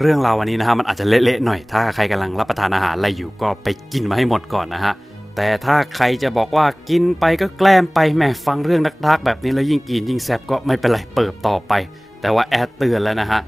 เรื่องราววันนี้นะฮะมันอาจจะเละๆหน่อย ถ้าใครกำลังรับประทานอาหารอะไรอยู่ก็ไปกินมาให้หมดก่อนนะฮะแต่ถ้าใครจะบอกว่ากินไปก็แกล้มไปแหมฟังเรื่องดักๆแบบนี้แล้วยิ่งกินยิ่งแซบก็ไม่เป็นไรเปิดต่อไป แต่ว่าแอดเตือนแล้วนะฮะ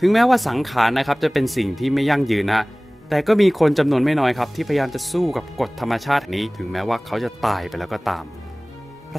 ถึงแม้ว่าสังขารนะครับจะเป็นสิ่งที่ไม่ยั่งยืนนะแต่ก็มีคนจำนวนไม่น้อยครับที่พยายามจะสู้กับกฎธรรมชาตินี้ ถึงแม้ว่าเขาจะตายไปแล้วก็ตาม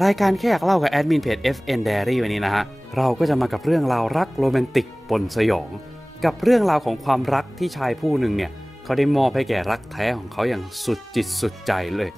รายการแค่อยากเล่ากับแอดมินเพจ FN Diary วันนี้นะฮะ เราก็จะมากับเรื่องราวรักโรแมนติกปนสยอง กับเรื่องราวของความรักที่ชายผู้หนึ่งเนี่ย เขาได้มอบให้แก่รักแท้ของเขาอย่างสุดจิตสุดใจเลย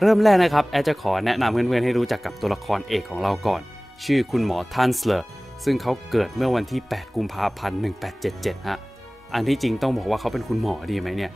เริ่มแรกนะครับ แอดจะขอแนะนำเพื่อนๆให้รู้จักกับตัวละครเอกของเราก่อน ชื่อคุณหมอทันสเลอร์ซึ่งเขาเกิดเมื่อวันที่ 8 กุมภาพันธ์ 1877 ฮะ อันที่จริงต้องบอกว่าเขาเป็นคุณหมอดีไหมเนี่ย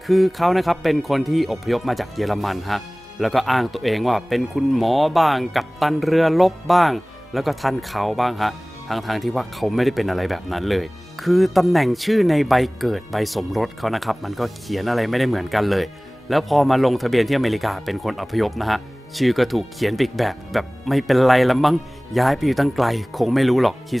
คือเขานะครับเป็นคนที่อพยพมาจากเยอรมันฮะ แล้วก็อ้างตัวเองว่าเป็นคุณหมอบ้าง กับตันเรือลบบ้าง แล้วก็ท่านเขาบ้างฮะทางทางที่ว่าเขาไม่ได้เป็นอะไรแบบนั้นเลย คือตำแหน่งชื่อในใบเกิดใบสมรสเขานะครับ มันก็เขียนอะไรไม่ได้เหมือนกันเลย แล้วพอมาลงทะเบียนที่อเมริกาเป็นคนอพยพนะฮะชื่อก็ถูกเขียนปอีกแบบแบบไม่เป็นไรล้วมั้งย้ายไปอยู่ตั้งไกล คงไม่รู้หรอกคิด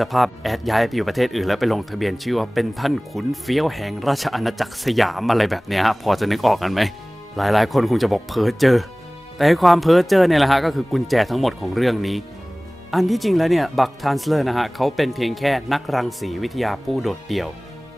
สภาพแอดย้ายไปอยู่ประเทศอื่นแล้วไปลงทะเบียนชื่อว่าเป็นท่านขุนเฟี้ยวแห่งราชอาณาจักรสยามอะไรแบบเนี้ยฮะพอจะนึกออกกันไหมหลายๆ คนคงจะบอกเพ้อเจ้อ แต่ความเพ้อเจ้อเนี่ยแหละฮะก็คือกุญแจทั้งหมดของเรื่องนี้ อันที่จริงแล้วเนี่ยบักทันสเลอร์นะฮะเขาเป็นเพียงแค่นักรังสีวิทยาผู้โดดเดี่ยว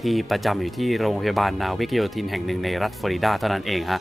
ที่ประจำอยู่ที่โรงพยาบาลนาวิกโยธินแห่งหนึ่งในรัฐฟลอริดาเท่านั้นเองฮะ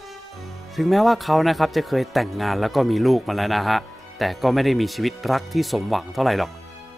ถึงแม้ว่าเขานะครับจะเคยแต่งงานแล้วก็มีลูกมาแล้วนะฮะแต่ก็ไม่ได้มีชีวิตรักที่สมหวังเท่าไหร่หรอก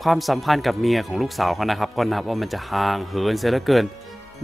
ความสัมพันธ์กับเมียและลูกสาวเขานะครับก็นับว่ามันจะห่างเหินเสียเหลือเกิน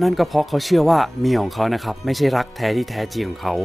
นั่นก็เพราะเขาเชื่อว่าเมียของเขานะครับไม่ใช่รักแท้ที่แท้จริงของเขา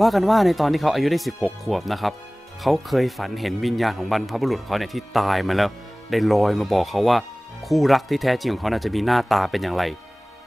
ว่ากันว่าในตอนที่เขาอายุได้ 16 ขวบนะครับ เขาเคยฝันเห็นวิญญาณของบรรพบุรุษเขาเนี่ยที่ตายมาแล้ว ได้ลอยมาบอกเขาว่าคู่รักที่แท้จริงของเขาน่าจะมีหน้าตาเป็นอย่างไร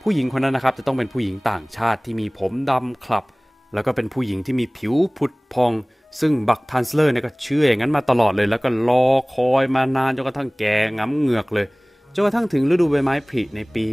ผู้หญิงคนนั้นนะครับจะต้องเป็นผู้หญิงต่างชาติที่มีผมดำคลับ แล้วก็เป็นผู้หญิงที่มีผิวผุดพอง ซึ่งบักทันสเลอร์เนี่ยก็เชื่ออย่างนั้นมาตลอดเลย แล้วก็รอคอยมานานจนกระทั่งแกง้ำเหงือกเลยจนกระทั่งถึงฤดูใบไม้ผลิในปี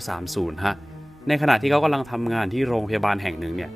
1930ฮะในขณะที่เขากำลังทำงานที่โรงพยาบาลแห่งหนึ่งเนี่ย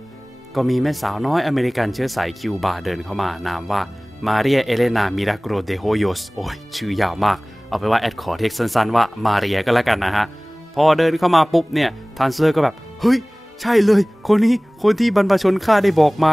ก็มีแม่สาวน้อยอเมริกันเชื้อสายคิวบาเดินเข้ามานามว่ามาเรียเอเลนามิราโกรเดโฮโยสโอ้ยชื่อยาวมาก เอาเป็นว่าแอดขอเรียกสั้นๆว่ามาเรียก็แล้วกันนะฮะ พอเดินเข้ามาปุ๊บเนี่ยทันสเลอร์ก็แบบ เฮ้ย ใช่เลย คนนี้คนที่บรรพชนข้าได้บอกมา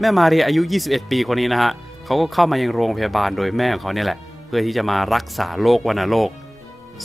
แม่มาเรียอายุ 21 ปีคนนี้นะฮะเขาก็เข้ามายังโรงพยาบาลโดยแม่ของเขาเนี่ยแหละ เพื่อที่จะมารักษาโรควัณโรค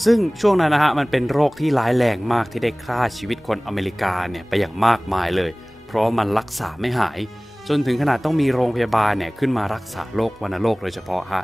ซึ่งช่วงนั้นนะฮะมันเป็นโรคที่ร้ายแรงมากที่ได้ฆ่าชีวิตคนอเมริกาเนี่ยไปอย่างมากมายเลย เพราะมันรักษาไม่หาย จนถึงขนาดต้องมีโรงพยาบาลเนี่ยขึ้นมารักษาโรควัณโรคโดยเฉพาะฮะ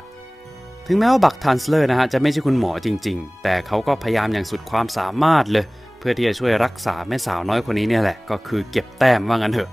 ถึงแม้ว่าบักทันสเลอร์นะฮะจะไม่ใช่คุณหมอจริง ๆ แต่เขาก็พยายามอย่างสุดความสามารถเลย เพื่อที่จะช่วยรักษาแม่สาวน้อยคนนี้เนี่ยแหละก็คือเก็บแต้มว่างั้นเถอะ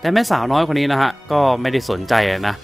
แต่แม่สาวน้อยคนนี้นะฮะก็ไม่ได้สนใจนะ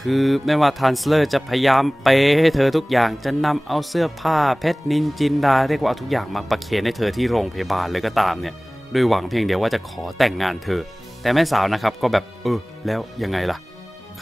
คือไม่ว่าทันสเลอร์จะพยายามเปให้เธอทุกอย่างจะนำเอาเสื้อผ้าเพชรนินจินดาเรียกว่าเอาทุกอย่างมาประเคนให้เธอที่โรงพยาบาลเลยก็ตามเนี่ย ด้วยหวังเพียงเดียวว่าจะขอแต่งงานเธอ แต่แม่สาวนะครับก็แบบเออแล้วยังไงล่ะ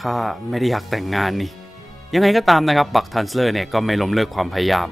ข้าไม่ได้อยากแต่งงานนี่ ยังไงก็ตามนะครับบักทันสเลอร์เนี่ยก็ไม่ล้มเลิกความพยายาม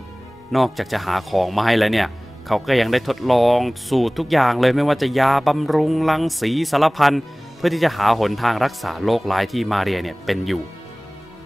นอกจากจะหาของมาให้แล้วเนี่ยเขาก็ยังได้ทดลองสูตรทุกอย่างเลยไม่ว่าจะยาบำรุงรังสีสารพันเพื่อที่จะหาหนทางรักษาโรคร้ายที่มาเรียเนี่ยเป็นอยู่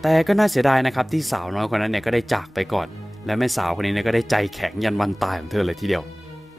แต่ก็น่าเสียดายนะครับที่สาวน้อยคนนั้นเนี่ยก็ได้จากไปก่อน และแม่สาวคนนี้เนี่ยก็ได้ใจแข็งยันวันตายของเธอเลยทีเดียว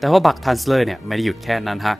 แต่ว่าบักทันสเลอร์เนี่ยไม่ได้หยุดแค่นั้นฮะ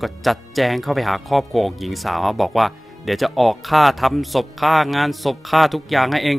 ก็จัดแจงเข้าไปหาครอบครัวหญิงสาวบอกว่า เดี๋ยวจะออกค่าทำศพค่างานศพค่าทุกอย่างให้เอง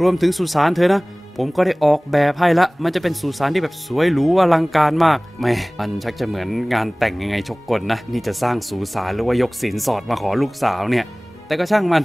รวมถึงสุสานเธอนะ ผมก็ได้ออกแบบให้ละ มันจะเป็นสุสานที่แบบสวยหรูอลังการมากแหมมันชักจะเหมือนงานแต่งยังไงชกกลนะ นี่จะสร้างสุสานหรือว่ายกสินสอดมาขอลูกสาวเนี่ย แต่ก็ช่างมัน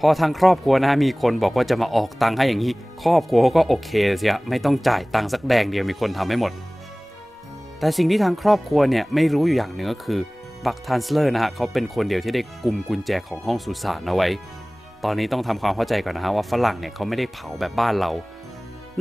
พอทางครอบครัวนะมีคนบอกว่าจะมาออกตังค์ให้อย่างนี้ ครอบครัวเขาก็โอเคเสียไม่ต้องจ่ายตังค์สักแดงเดียวมีคนทำให้หมด แต่สิ่งที่ทางครอบครัวเนี่ยไม่รู้อยู่อย่างหนึ่งก็คือบักทันสเลอร์นะฮะเขาเป็นคนเดียวที่ได้กุมกุญแจของห้องสุสานเอาไว้ ตอนนี้ต้องทำความเข้าใจก่อนนะฮะว่าฝรั่งเนี่ยเขาไม่ได้เผาแบบบ้านเรา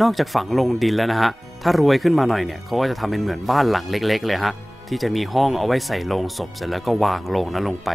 นอกจากฝังลงดินแล้วนะฮะถ้ารวยขึ้นมาหน่อยเนี่ยเขาก็จะทำเป็นเหมือนบ้านหลังเล็ก ๆ เลยฮะที่จะมีห้องเอาไว้ใส่โลงศพเสร็จแล้วก็วางโลงนั้นลงไป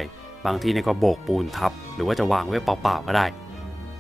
บางที่เนี่ยก็โบกปูนทับ หรือว่าจะวางไว้เปล่าๆก็ได้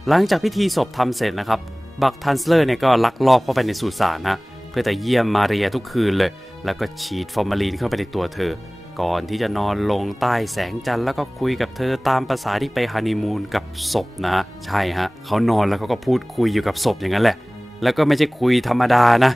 หลังจากพิธีศพทำเสร็จนะครับบักทันสเลอร์เนี่ยก็ลักลอบเข้าไปในสุสานนะเพื่อจะเยี่ยมมาเรียทุกคืนเลย แล้วก็ฉีดฟอร์มาลีนเข้าไปในตัวเธอ ก่อนที่จะนอนลงใต้แสงจันทร์แล้วก็คุยกับเธอตามภาษาที่ไปฮันนีมูนกับศพนะ ใช่ฮะเขานอนแล้วเขาก็พูดคุยอยู่กับศพอย่างนั้นแหละ แล้วก็ไม่ใช่คุยธรรมดานะ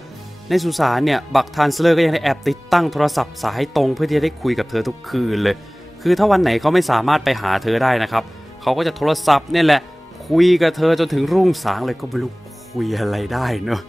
ในสุสานเนี่ยบักทานสเลอร์ก็ยังได้แอบติดตั้งโทรศัพท์สายตรงเพื่อที่จะได้คุยกับเธอทุกคืนเลย คือถ้าวันไหนเขาไม่สามารถไปหาเธอได้นะครับเขาก็จะโทรศัพท์เนี่ยแหละคุยกับเธอจนถึงรุ่งสางเลยก็ไม่รู้คุยอะไรได้เนอะ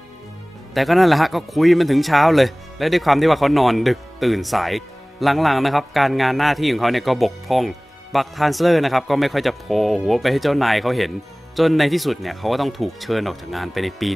แต่ก็นั่นแหละฮะก็คุยมันถึงเช้าเลย และด้วยความที่ว่าเขานอนดึกตื่นสาย หลังๆนะครับการงานหน้าที่ของเขาเนี่ยก็บกพร่อง บักทานเลอร์นะครับก็ไม่ค่อยจะโผล่หัวไปให้เจ้านายเขาเห็น จนในที่สุดเนี่ยเขาก็ต้องถูกเชิญออกจากงานไปในปี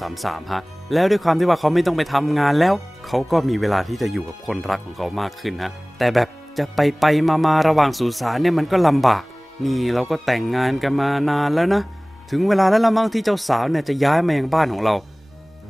1933ฮะแล้วด้วยความที่ว่าเขาไม่ต้องไปทำงานแล้ว เขาก็มีเวลาที่จะอยู่กับคนรักของเขามากขึ้นฮะแต่แบบจะไปไปมามาระหว่างสุสานเนี่ยมันก็ลำบาก นี่เราก็แต่งงานกันมานานแล้วนะ ถึงเวลาแล้วละมั่งที่เจ้าสาวเนี่ยจะย้ายมายังบ้านของเรา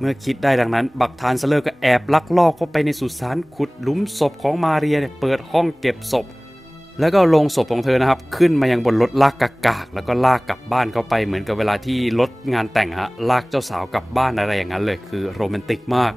เมื่อคิดได้ดังนั้น บักทานสเลอร์ก็แอบลักลอบเข้าไปในสุสานขุดหลุมศพของมาเรียเนี่ยเปิดห้องเก็บศพ แล้วก็ลงศพของเธอนะครับ ขึ้นมายังบนรถลากกากๆแล้วก็ลากกลับบ้านเข้าไปเหมือนกับเวลาที่รถงานแต่งฮะลากเจ้าสาวกลับบ้านอะไรอย่างนั้นเลยคือโรแมนติกมาก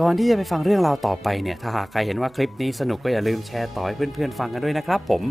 ก่อนที่จะไปฟังเรื่องราวต่อไปเนี่ย ถ้าหากใครเห็นว่าคลิปนี้สนุกก็อย่าลืมแชร์ต่อให้เพื่อนๆฟังกันด้วยนะครับผม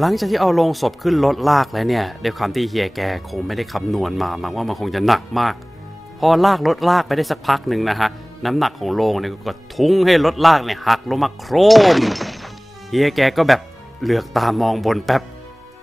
หลังจากที่เอาลงศพขึ้นรถลากแล้วเนี่ยด้วยความที่เฮียแกคงไม่ได้คำนวณมามังว่ามันคงจะหนักมาก พอลากรถลากไปได้สักพักหนึ่งนะฮะน้ำหนักของโลงเนี่ยก็ทุ้งให้รถลากเนี่ยหักลงมาโครมเฮียแกก็แบบเหลือกตามองบนแป๊บ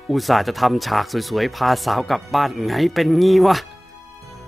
อุตส่าห์จะทำฉากสวยๆ พาสาวกลับบ้านไงเป็นงี้วะ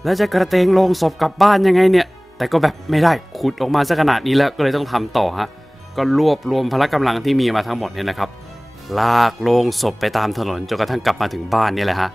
แล้วจะกระเตงลงศพกลับบ้านยังไงเนี่ย แต่ก็แบบไม่ได้ขุดออกมาซะขนาดนี้แล้วก็เลยต้องทำต่อฮะ ก็รวบรวมพละกำลังที่มีมาทั้งหมดเนี่ยนะครับ ลากโลงศพไปตามถนนจนกระทั่งกลับมาถึงบ้านนี่แหละฮะ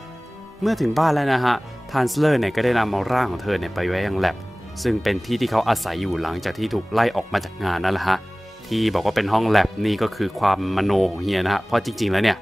เมื่อถึงบ้านแล้วนะฮะ ทานสเลอร์เนี่ยก็ได้นำเอาร่างของเธอเนี่ยไปไว้ยังแลบซึ่งเป็นที่ที่เขาอาศัยอยู่หลังจากที่ถูกไล่ออกมาจากงานนั่นแหละฮะที่บอกว่าเป็นห้องแลบนี่ก็คือความมโนของเฮียนะฮะเพราะจริง ๆแล้วเนี่ย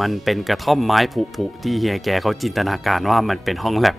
มันเป็นกระท่อมไม้ผุๆที่เฮียแกเขาจินตนาการว่ามันเป็นห้องแลบ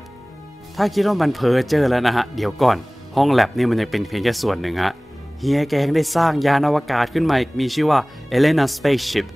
ถ้าคิดว่ามันเพอเจอแล้วนะฮะเดี๋ยวก่อนห้องแลบนี่มันยังเป็นเพียงแค่ส่วนหนึ่งฮะเฮียแกยังได้สร้างยานอวกาศขึ้นมาอีกมีชื่อว่า Elena Spaceship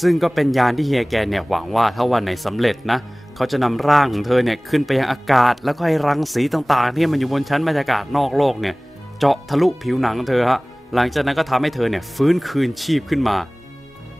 ซึ่งก็เป็นยานที่เฮียแกเนี่ยหวังว่าถ้าวันไหนสำเร็จนะ เขาจะนำร่างของเธอเนี่ยขึ้นไปยังอากาศ แล้วก็ให้รังสีต่างๆ ที่มันอยู่บนชั้นบรรยากาศนอกโลกเนี่ยเจาะทะลุผิวหนังเธอฮะหลังจากนั้นก็ทำให้เธอเนี่ยฟื้นคืนชีพขึ้นมา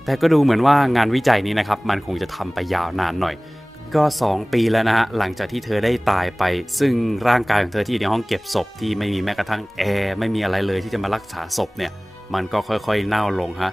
แต่ก็ดูเหมือนว่างานวิจัยนี้นะครับมันคงจะทำไปยาวนานหน่อย ก็ 2 ปีแล้วนะฮะหลังจากที่เธอได้ตายไป ซึ่งร่างกายของเธอที่อยู่ในห้องเก็บศพที่ไม่มีแม้กระทั่งแอร์ไม่มีอะไรเลยที่จะมารักษาศพเนี่ยมันก็ค่อยๆเน่าลงฮะ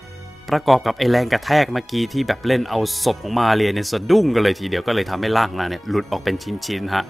ประกอบกับไอแรงกระแทกเมื่อกี้ที่แบบเล่นเอาศพของมาเรียเนี่ยสะดุ้งกันเลยทีเดียวก็เลยทำให้ร่างนางเนี่ยหลุดออกเป็นชิ้นๆฮะ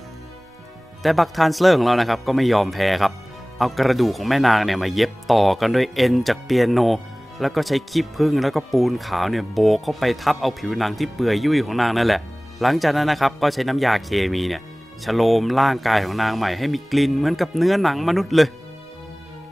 แต่บักทานสเลอร์ของเรานะครับก็ไม่ยอมแพ้ครับ เอากระดูกของแม่นางเนี่ยมาเย็บต่อกันด้วยเอ็นจากเปียโน แล้วก็ใช้ขี้ผึ้งแล้วก็ปูนขาวเนี่ยโบกเข้าไปทับเอาผิวหนังที่เปื่อยยุ่ยของนางนั่นแหละ หลังจากนั้นนะครับก็ใช้น้ำยาเคมีเนี่ยฉโลมร่างกายของนางใหม่ให้มีกลิ่นเหมือนกับเนื้อหนังมนุษย์เลย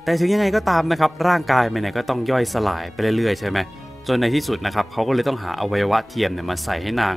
แต่ถึงยังไงก็ตามนะครับร่างกายมันเนี่ยก็ต้องย่อยสลายไปเรื่อยๆใช่ไหม จนในที่สุดนะครับเขาก็เลยต้องหาอวัยวะเทียมเนี่ยมาใส่ให้นาง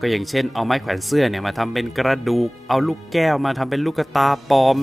ก็อย่างเช่น เอาไม้แขวนเสื้อเนี่ยมาทำเป็นกระดูก เอาลูกแก้วมาทำเป็นลูกตาปลอม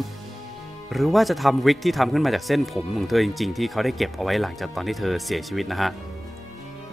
หรือว่าจะทำวิกที่ทำขึ้นมาจากเส้นผมของเธอจริง ๆ ที่เขาได้เก็บเอาไว้หลังจากตอนที่เธอเสียชีวิตนะฮะ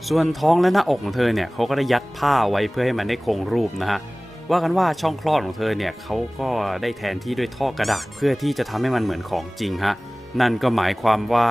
ส่วนท้องและหน้าอกของเธอเนี่ยเขาก็ได้ยัดผ้าไว้เพื่อให้มันได้คงรูปนะฮะว่ากันว่าช่องคลอดของเธอเนี่ยเขาก็ได้แทนที่ด้วยท่อกระดาษเพื่อที่จะทำให้มันเหมือนของจริงฮะนั่นก็หมายความว่า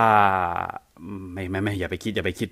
ไม่ไม่ไม่อย่าไปคิดอย่าไปคิด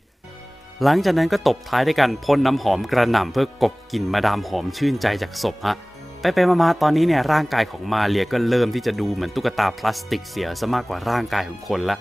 หลังจากนั้นก็ตบท้ายด้วยการพ่นน้ำหอมกระหน่ำเพื่อกบกลิ่นมาดามหอมชื่นใจจากศพฮะไปไปมาๆตอนนี้เนี่ยร่างกายของมาเรียก็เริ่มที่จะดูเหมือนตุ๊กตาพลาสติกเสียซะมากกว่าร่างกายของคนละ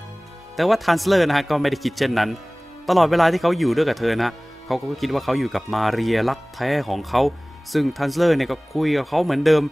แต่ว่าทันสเลอร์นะฮะก็ไม่ได้คิดเช่นนั้น ตลอดเวลาที่เขาอยู่ด้วยกับเธอนะเขาก็คิดว่าเขาอยู่กับมาเรียรักแท้ของเขา ซึ่งทันสเลอร์เนี่ยก็คุยกับเขาเหมือนเดิม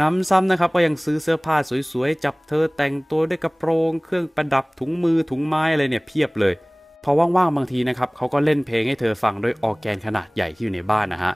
น้ำซ้ำนะครับก็ยังซื้อเสื้อผ้าสวยๆจับเธอแต่งตัวด้วยกระโปรง เครื่องประดับถุงมือถุงไม้อะไรเนี่ยเพียบเลย พอว่างๆบางทีนะครับเขาก็เล่นเพลงให้เธอฟังด้วยออแกนขนาดใหญ่ที่อยู่ในบ้านนะฮะ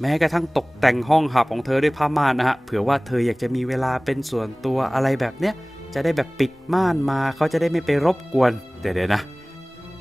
แม้กระทั่งตกแต่งห้องหับของเธอด้วยผ้าม่านนะฮะเผื่อว่าเธออยากจะมีเวลาเป็นส่วนตัวอะไรแบบเนี้ยจะได้แบบปิดม่านมาเขาจะได้ไม่ไปรบกวนเดี๋ยวนะ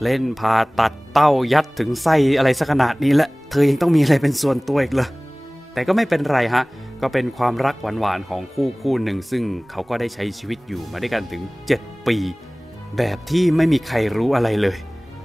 เล่นผ่าตัดเต้ายัดถึงไส้อะไรสักขนาดนี้แล้วเธอยังต้องมีอะไรเป็นส่วนตัวอีกเลยแต่ก็ไม่เป็นไรฮะก็เป็นความรักหวานๆของคู่คู่หนึ่งซึ่งเขาก็ได้ใช้ชีวิตอยู่มาด้วยกันถึง 7 ปี แบบที่ไม่มีใครรู้อะไรเลย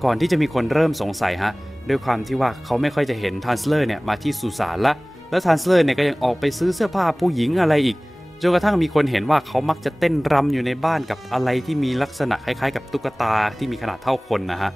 ก่อนที่จะมีคนเริ่มสงสัยฮะด้วยความที่ว่าเขาไม่ค่อยจะเห็นทันสเลอร์เนี่ยมาที่สุสานละ แล้วทันสเลอร์เนี่ยก็ยังออกไปซื้อเสื้อผ้าผู้หญิงอะไรอีกจนกระทั่งมีคนเห็นว่าเขามักจะเต้นรำอยู่ในบ้านกับอะไรที่มีลักษณะคล้ายๆ กับตุ๊กตาที่มีขนาดเท่าคนนะฮะ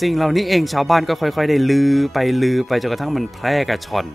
สิ่งเหล่านี้เองชาวบ้านก็ค่อย ๆ ได้ลือไปลือไปจนกระทั่งมันแพร่กระฉ่อน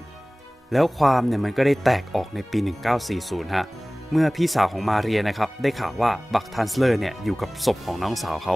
แล้วความเนี่ยมันก็ได้แตกออกในปี 1940 ฮะ เมื่อพี่สาวของมาเรียนะครับได้ข่าวว่าบักทันสเลอร์เนี่ยอยู่กับศพของน้องสาวเขา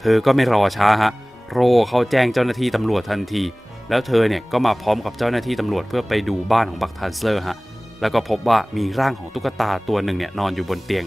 เธอก็ไม่รอช้าฮะโร่เข้าแจ้งเจ้าหน้าที่ตำรวจทันที แล้วเธอเนี่ยก็มาพร้อมกับเจ้าหน้าที่ตำรวจเพื่อไปดูบ้านของบักทันสเลอร์ฮะแล้วก็พบว่ามีร่างของตุ๊กตาตัวหนึ่งเนี่ยนอนอยู่บนเตียง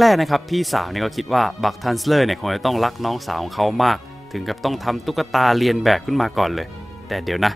แรกๆนะครับพี่สาวเนี่ยก็คิดว่าบักทันสเลอร์เนี่ยคงจะต้องรักน้องสาวของเขามาก ถึงกับต้องทำตุ๊กตาเลียนแบบขึ้นมาก่อนเลย แต่เดี๋ยวนะ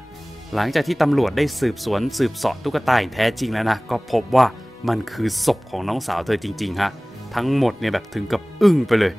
หลังจากที่ตำรวจได้สืบสวนสืบเสาะตุ๊กตาอย่างแท้จริงแล้วนะก็พบว่า มันคือศพของน้องสาวเธอจริงๆฮะทั้งหมดเนี่ยแบบถึงกับอึ้งไปเลย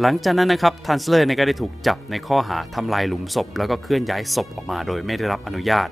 หลังจากนั้นนะครับทันสเลอร์เนี่ยก็ได้ถูกจับในข้อหาทำลายหลุมศพ แล้วก็เคลื่อนย้ายศพออกมาโดยไม่ได้รับอนุญาต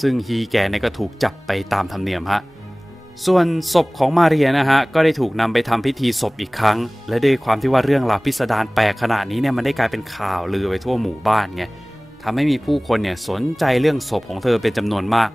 ซึ่ง he แกเนี่ยก็ถูกจับไปตามธรรมเนียมฮะส่วนศพของมาเรียนะฮะก็ได้ถูกนำไปทำพิธีศพอีกครั้ง และด้วยความที่ว่าเรื่องราวพิสดารแปลกขนาดนี้เนี่ยมันได้กลายเป็นข่าวลือไปทั่วหมู่บ้านไงทำให้มีผู้คนเนี่ยสนใจเรื่องศพของเธอเป็นจำนวนมาก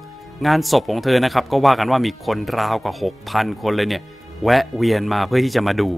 งานศพของเธอนะครับก็ว่ากันว่ามีคนราวกว่า 6,000 คนเลยเนี่ยแวะเวียนมาเพื่อที่จะมาดู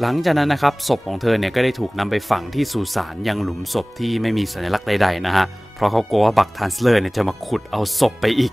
หลังจากนั้นนะครับศพของเธอเนี่ยก็ได้ถูกนำไปฝังที่สุสานยังหลุมศพที่ไม่มีสัญลักษณ์ใดๆนะฮะเพราะเขากลัวว่าบักทันสเลอร์เนี่ยจะมาขุดเอาศพไปอีก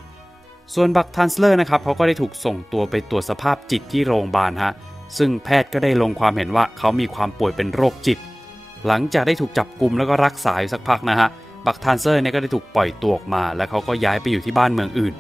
ส่วนบักทันสเลอร์นะครับเขาก็ได้ถูกส่งตัวไปตรวจสภาพจิตที่โรงพยาบาลฮะซึ่งแพทย์ก็ได้ลงความเห็นว่าเขามีความป่วยเป็นโรคจิต หลังจากได้ถูกจับกุมแล้วก็รักษาอยู่สักพักนะฮะ บักทันสเลอร์เนี่ยก็ได้ถูกปล่อยตัวออกมา แล้วเขาก็ย้ายไปอยู่ที่บ้านเมืองอื่น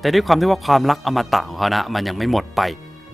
แต่ด้วยความที่ว่าความรักอมตะของเขานะมันยังไม่หมดไป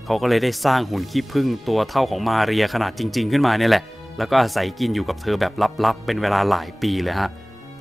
เขาก็เลยได้สร้างหุ่นขี้ผึ้งตัวเท่าของมาเรียขนาดจริง ๆ ขึ้นมาเนี่ยแหละ แล้วก็อาศัยกินอยู่กับเธอแบบลับๆเป็นเวลาหลายปีเลยฮะ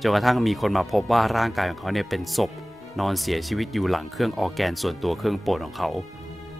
จนกระทั่งมีคนมาพบว่าร่างกายของเขาเนี่ยเป็นศพนอนเสียชีวิตอยู่หลังเครื่องออร์แกนส่วนตัวเครื่องโปรดของเขา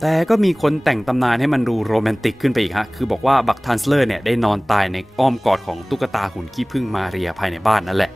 แต่ก็มีคนแต่งตำนานให้มันดูโรแมนติกขึ้นไปอีกฮะ คือบอกว่าบักทันสเลอร์เนี่ยได้นอนตายในอ้อมกอดของตุ๊กตาหุ่นขี้ผึ้งมาเรียภายในบ้านนั่นแหละ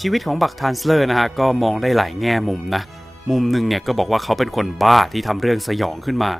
ชีวิตของบักทันสเลอร์นะฮะก็มองได้หลายแง่มุมนะ มุมหนึ่งเนี่ยก็บอกว่าเขาเป็นคนบ้าที่ทำเรื่องสยองขึ้นมา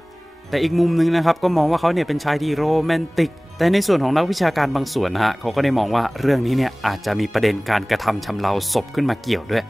แต่อีกมุมหนึ่งนะครับก็มองว่าเขาเนี่ยเป็นชายที่โรแมนติก แต่ในส่วนของนักวิชาการบางส่วนนะฮะเขาก็ได้มองว่าเรื่องนี้เนี่ยอาจจะมีประเด็นการกระทำชำเราศพขึ้นมาเกี่ยวด้วย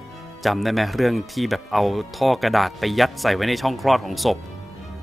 จำได้ไหมเรื่องที่แบบเอาท่อกระดาษไปยัดใส่ไว้ในช่องคลอดของศพ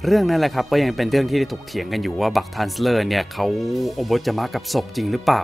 เรื่องนั้นแหละครับก็ยังเป็นเรื่องที่ได้ถกเถียงกันอยู่ว่าบักทันสเลอร์เนี่ยเขาอบจมากับศพจริงหรือเปล่า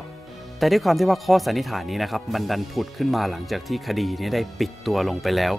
แต่ด้วยความที่ว่าข้อสันนิษฐานนี้นะครับมันดันผุดขึ้นมาหลังจากที่คดีนี้ได้ปิดตัวลงไปแล้ว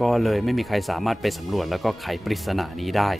ก็เลยไม่มีใครสามารถไปสำรวจแล้วก็ไขปริศนานี้ได้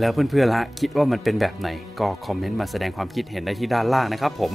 แล้วเพื่อนๆละคิดว่ามันเป็นแบบไหนก็คอมเมนต์มาแสดงความคิดเห็นได้ที่ด้านล่างนะครับผม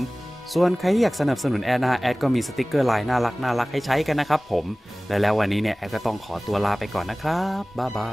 ส่วนใครที่อยากสนับสนุนแอดนะแอดก็มีสติกเกอร์ลายน่ารักน่ารักให้ใช้กันนะครับผมและแล้ววันนี้เนี่ยแอดก็ต้องขอตัวลาไปก่อนนะครับบ๊ายบา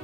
ย